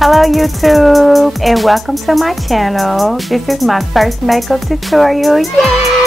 Hello YouTube and welcome to my channel. This is my first makeup tutorial. Yay!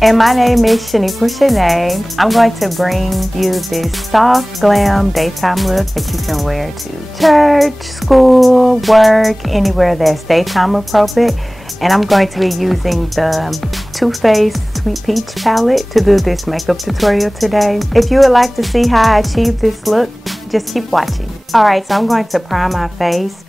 And my name is Shanicqua Shanae. I'm going to bring you this soft glam daytime look that you can wear to church, school, work, anywhere that's daytime appropriate. And I'm going to be using the Too Faced Sweet Peach palette to do this makeup tutorial today. If you would like to see how I achieve this look, just keep watching. Alright, so I'm going to prime my face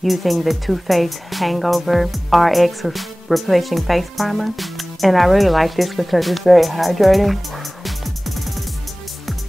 using the Too Faced Hangover RX Replenishing Face Primer. And I really like this because it's very hydrating.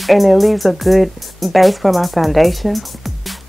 And it leaves a good base for my foundation.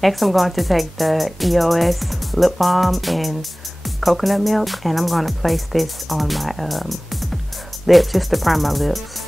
Next, I'm going to take the EOS Lip Balm in Coconut Milk. And I'm going to place this on my um, lips just to prime my lips.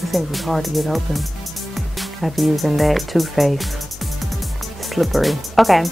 This thing was hard to get open after using that Too Faced Slippery. Okay,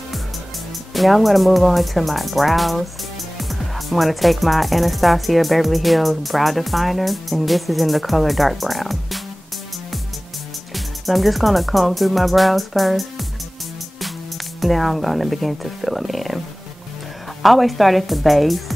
now I'm going to move on to my brows. I'm going to take my Anastasia Beverly Hills Brow Definer, and this is in the color dark brown. So I'm just going to comb through my brows first. Now I'm going to begin to fill them in. I always start at the base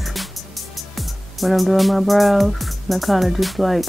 when I'm doing my brows. And I kind of just like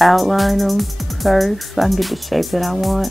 outline them first so I can get the shape that I want.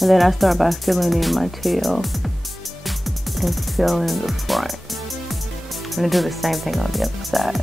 And then I start by filling in my tail and filling the front. I'm gonna do the same thing on the other side.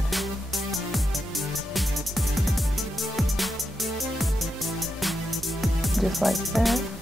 Just like that.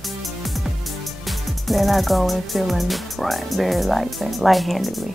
Then I go and fill in the front very light, light-handedly.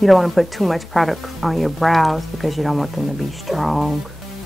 You don't want to put too much product on your brows because you don't want them to be strong.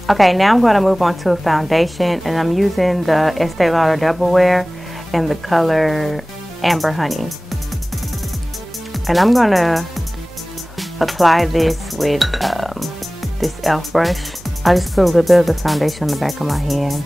Okay, now I'm going to move on to a foundation and I'm using the Estee Lauder Double Wear in the color Amber Honey. And I'm going to apply this with um, this e.l.f. brush. I just put a little bit of the foundation on the back of my hand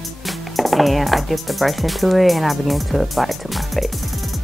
and I dip the brush into it and I begin to apply it to my face.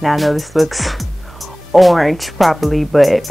Now I know this looks orange properly, but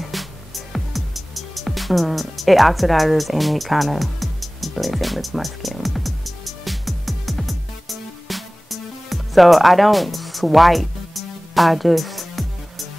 mm, it oxidizes and it kind of blends in with my skin. So I don't swipe, I just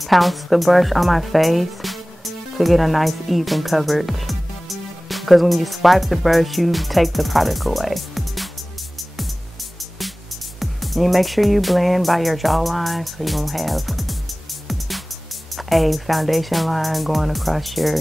pounce the brush on my face to get a nice even coverage. Because when you swipe the brush, you take the product away. And you make sure you blend by your jawline so you don't have a foundation line going across your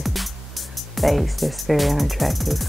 face that's very unattractive.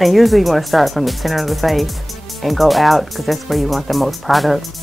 And usually you want to start from the center of the face and go out because that's where you want the most product.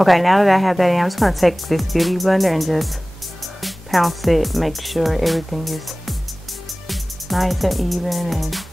Okay, now that I have that in, I'm just going to take this Beauty Blender and just pounce it, make sure everything is nice and even and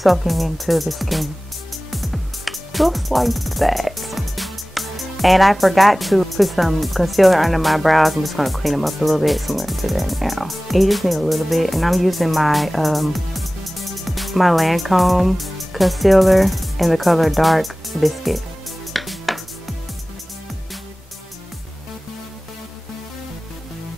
soaking into the skin. Just like that. And I forgot to put some concealer under my brows. I'm just going to clean them up a little bit. So I'm going to do that now. You just need a little bit. And I'm using my, um, my Lancome concealer in the color Dark Biscuit.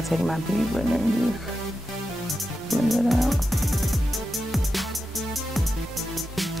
To take my blender and just blend it out.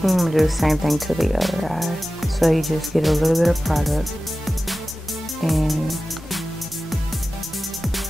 I'm to do the same thing to the other eye. So you just get a little bit of product and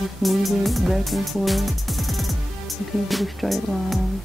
just move it back and forth until you get a straight line.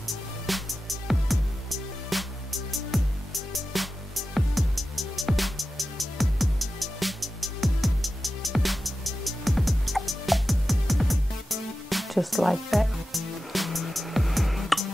Just like that.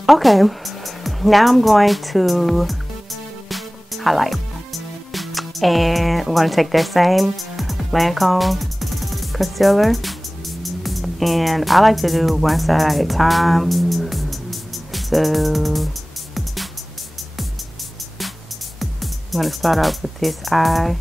Okay, now I'm going to highlight. And I'm going to take that same Lancome concealer and I like to do one side at a time so I'm going to start off with this eye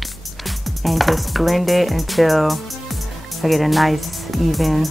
and just blend it until I get a nice even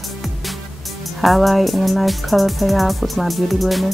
highlight and a nice color payoff with my beauty blender.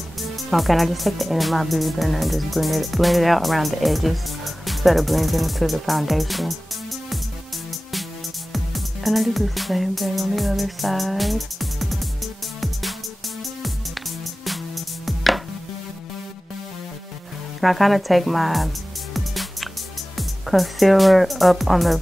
Okay, and I just take the end of my beauty blender and just blend it, blend it out around the edges so that it blends into the foundation. And I do the same thing on the other side. And I kind of take my concealer up on the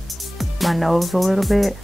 my nose a little bit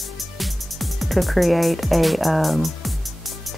to create a um,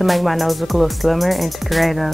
to make my nose look a little slimmer and to create a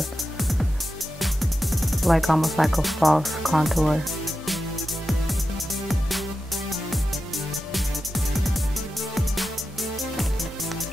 like almost like a false contour.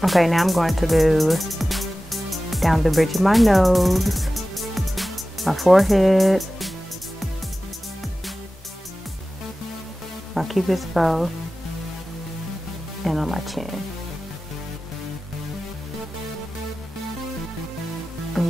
Okay, now I'm going to go down the bridge of my nose, my forehead, my cupid's bow, and on my chin.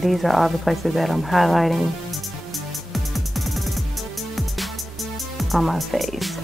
These are all the places that I'm highlighting on my face.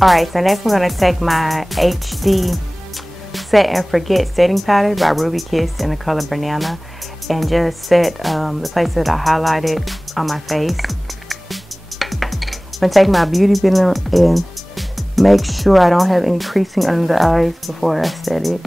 Alright, so next I'm going to take my HD Set and Forget Setting Powder by Ruby Kiss in the color Banana and just set um, the places that I highlighted on my face. I'm going to take my Beauty Blender and make sure I don't have any creasing under the eyes before I set it.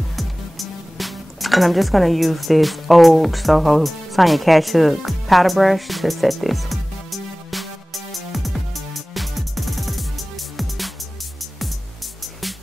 And I'm just going to use this old Soho Sonia Kashuk powder brush to set this.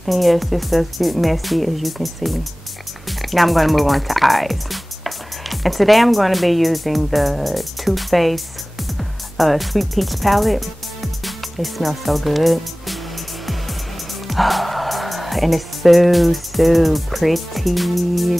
And yes, this does get messy as you can see. Now I'm going to move on to eyes. And today I'm going to be using the Too Faced uh, Sweet Peach palette. It smells so good. And it's so, so pretty.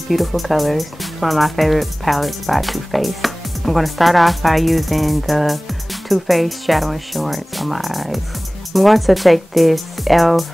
Beautiful colors. It's one of my favorite palettes by Too Faced. I'm going to start off by using the Too Faced Shadow Insurance on my eyes. I'm going to take this e.l.f.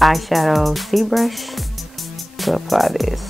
eyeshadow C brush to apply this.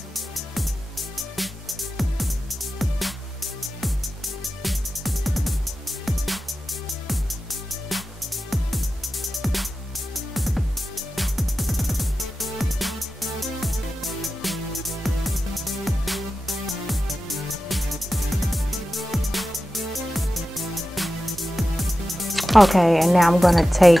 Okay, and now I'm going to take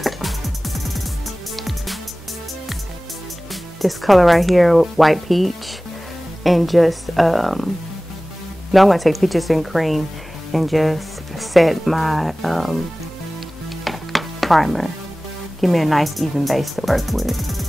this color right here, White Peach, and just, um, no, I'm to take Peaches and Cream and just set my um, primer. Give me a nice even base to work with.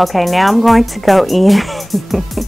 Okay, now I'm going to go in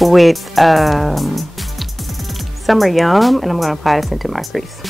with um, Summer Yum and I'm going to apply this into my crease.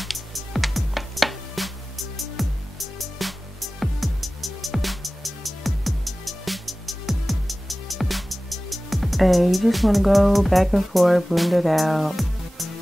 And you just want to go back and forth, blend it out.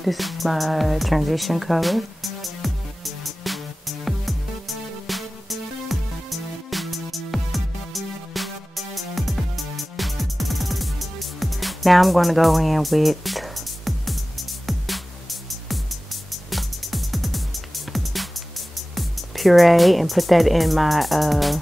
This is my transition color. Now I'm going to go in with puree and put that in my uh,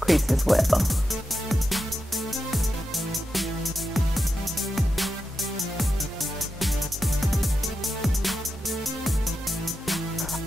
crease as well.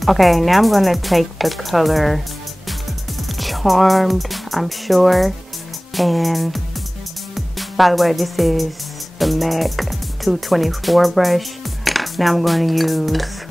Okay, now I'm going to take the color Charmed, I'm sure, and by the way, this is the MAC 224 brush. Now I'm going to use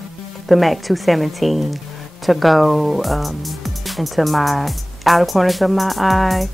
the MAC 217 to go um, into my outer corners of my eye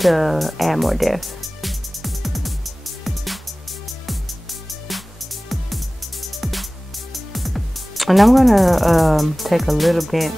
to add more depth. And I'm going to um, take a little bit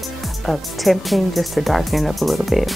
of tempting just to darken it up a little bit.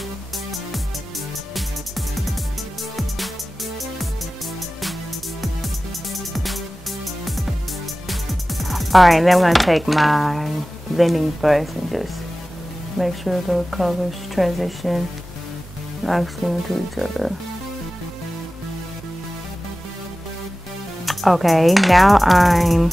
Alright, and then I'm going to take my blending brush and just make sure the colors transition nicely into each other. Okay, now I'm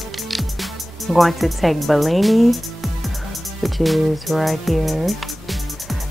going to take Bellini, which is right here,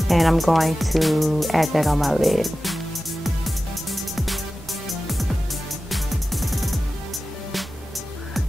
and I'm going to add that on my lid.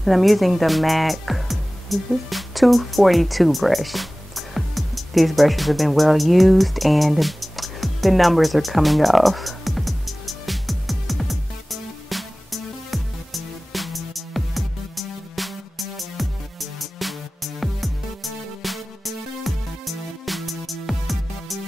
And I'm using the MAC 242 brush. These brushes have been well used and the numbers are coming off.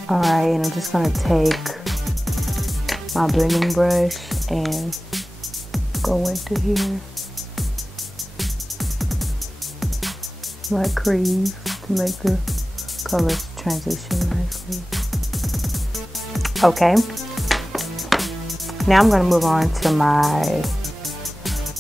Alright, and I'm just going to take my blending brush and go into here. My crease to make the colors transition nicely. Okay. Now I'm going to move on to my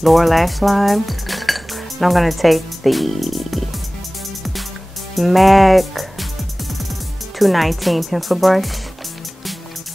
lower lash line. And I'm going to take the MAC 219 pencil brush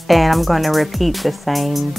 and I'm going to repeat the same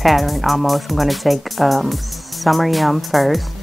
pattern almost. I'm going to take um, Summer Yum first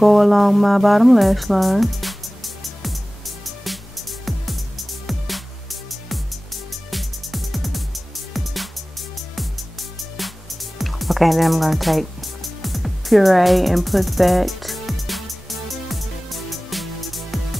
go along my bottom lash line. Okay, and then I'm going to take puree and put that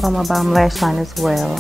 on my bottom lash line as well.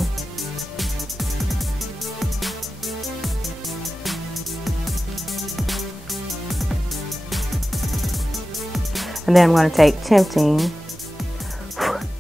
And then I'm going to take Tempting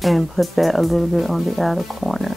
and put that a little bit on the outer corner.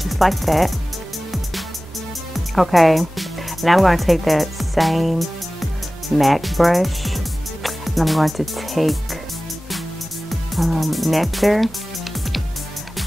Just like that. Okay, now I'm going to take that same MAC brush and I'm going to take um, Nectar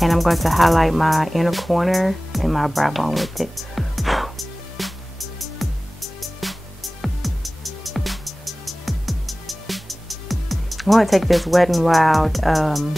and I'm going to highlight my inner corner and my brow bone with it. I want to take this Wet n Wild um,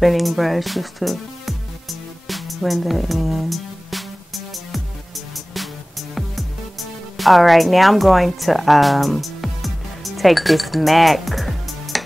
blending brush just to blend that in. All right, now I'm going to um, take this MAC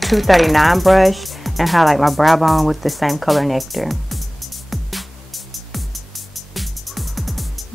239 brush and highlight my brow bone with the same color nectar.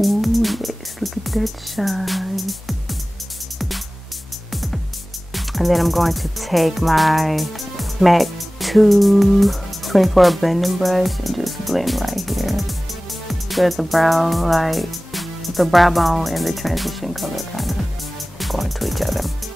Ooh, yes, look at that shine. And then I'm going to take my MAC 224 blending brush and just blend right here. So the brow, like the brow bone and the transition color kind of going to each other.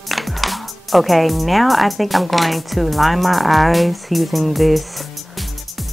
Okay, now I think I'm going to line my eyes using this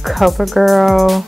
CoverGirl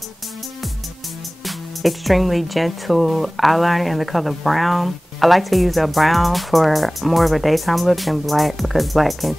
Extremely Gentle eyeliner in the color brown. I like to use a brown for more of a daytime look than black because black can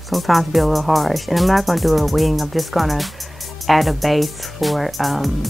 sometimes be a little harsh. And I'm not going to do a wing, I'm just going to add a base for um,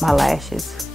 my lashes.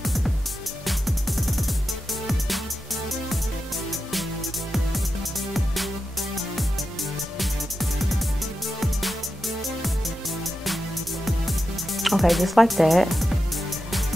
Okay, just like that.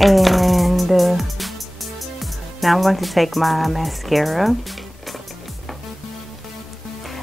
And uh, now I'm going to take my mascara.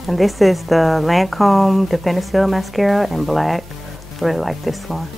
And this is the Lancome Definitive Mascara in black. I really like this one.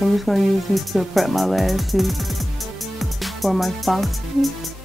I'm just going to use these to prep my lashes for my falsies.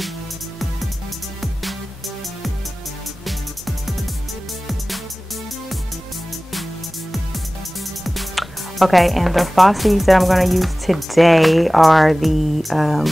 Okay, and the Falsies that I'm going to use today are the um,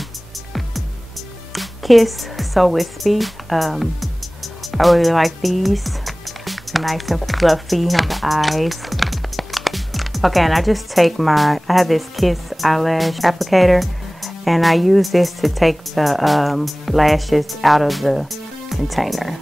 Kiss So Wispy. Um, I really like these. Nice and fluffy on the eyes. Okay, and I just take my, I have this Kiss eyelash applicator and I use this to take the um, lashes out of the container.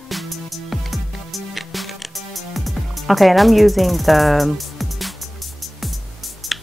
Okay, and I'm using the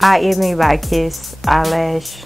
i-Envy by Kiss Eyelash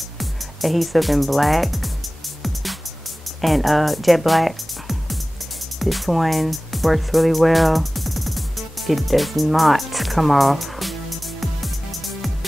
Adhesive in black and uh, jet black. This one works really well. It does not come off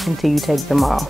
until you take them off.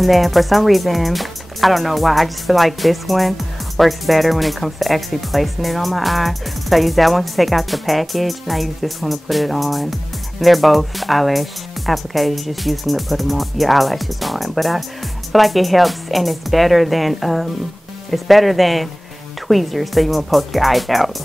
And then for some reason, I don't know why, I just feel like this one works better when it comes to actually placing it on my eye. So I use that one to take out the package and I use this one to put it on. And they're both eyelash applicators, just use them to put them on your eyelashes on. But I feel like it helps and it's better than um, it's better than tweezers so you won't poke your eyes out.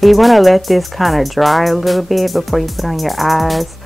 You want to let this kind of dry a little bit before you put on your eyes.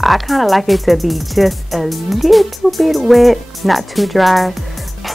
I kind of like it to be just a little bit wet, not too dry,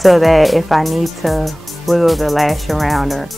so that if I need to wiggle the lash around or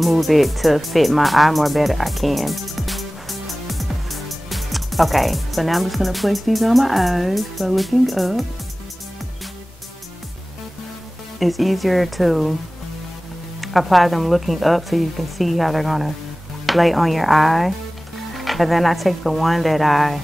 move it to fit my eye more better, I can. Okay, so now I'm just to place these on my eyes by looking up. It's easier to apply them looking up so you can see how they're to lay on your eye. And then I take the one that I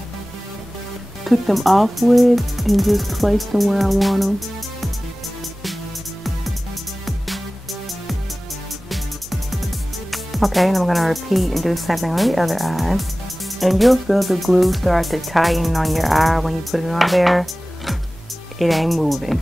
took them off with and just place them where I want them. Okay, and I'm going to repeat and do the same thing on the other eye. And you'll feel the glue start to tighten on your eye when you put it on there. It ain't moving.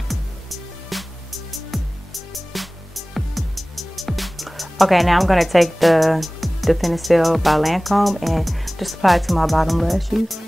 Okay, now I'm going to take the Definicils by Lancome and just apply it to my bottom lashes.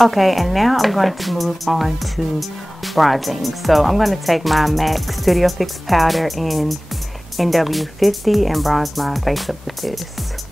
Okay, and now I'm going to move on to bronzing. So I'm going to take my MAC Studio Fix powder in NW50 and bronze my face up with this.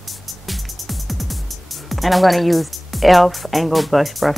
And I'm going to use e.l.f. Angle Blush Brush,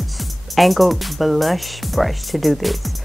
Angle Blush Brush to do this.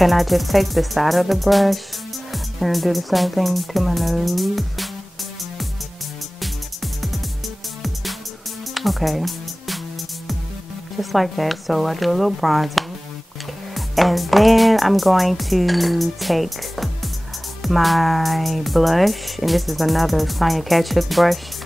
And I just take the side of the brush and do the same thing to my nose. Okay. Just like that. So I do a little bronzing. And then I'm going to take my blush. And this is another Sonia Kashuk brush.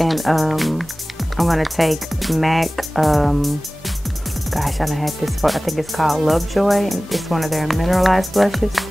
And um, I'm going to take MAC um, gosh, I don't have this, I think it's called Lovejoy. It's one of their mineralized blushes.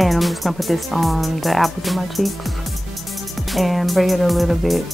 And I'm just gonna put this on the apples of my cheeks and bring it a little bit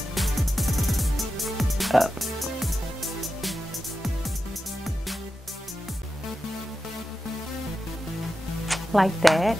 up. Like that.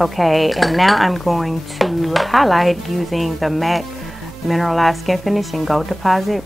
Okay, and now I'm going to highlight using the MAC Mineralized Skin Finish in Gold Deposit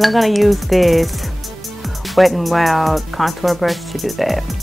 so I'm to use this Wet n Wild contour brush to do that.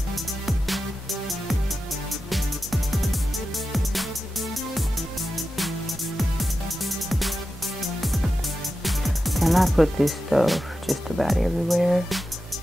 I put this stuff just about everywhere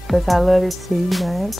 because I love it so much.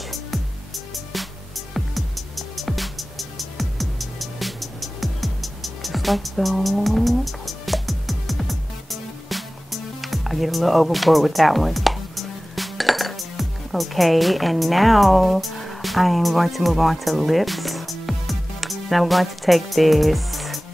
Just like that. I get a little overboard with that one. Okay, and now I am going to move on to lips. And I'm going to take this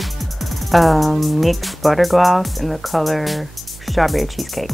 um, NYX Butter Gloss in the color Strawberry Cheesecake.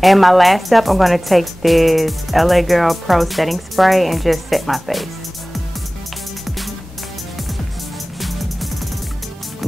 And my last step, I'm going to take this LA Girl Pro Setting Spray and just set my face.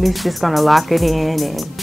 This is just going to lock it in and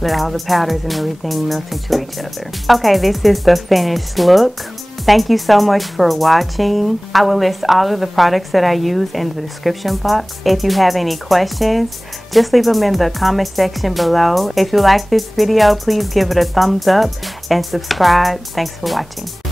let all the powders and everything melt into each other. Okay, this is the finished look. Thank you so much for watching. I will list all of the products that I use in the description box. If you have any questions, just leave them in the comment section below. If you like this video, please give it a thumbs up and subscribe. Thanks for watching.